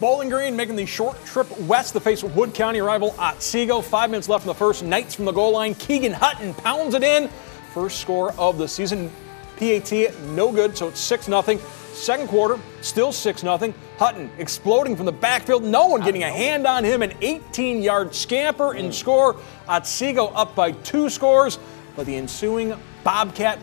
Bowling Green making the short trip west to face Wood County rival Otsego. Five minutes left in the first. Knights from the goal line. Keegan Hutton pounds it in. First score of the season. PAT no good, so it's 6 0. Second quarter, still 6 0. Hutton exploding from the backfield. No one getting a hand on him. An 18 yard scamper and mm. score. Otsego up by two scores. But the ensuing Bobcat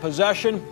possession.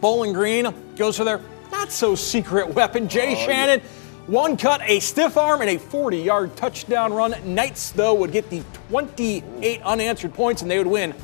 Bowling Green goes for their not so secret weapon. Jay oh, Shannon. One cut, a stiff arm, and a 40 yard touchdown run. Knights, though, would get the 28 unanswered points and they would win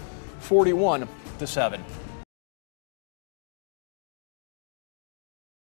41 to 7.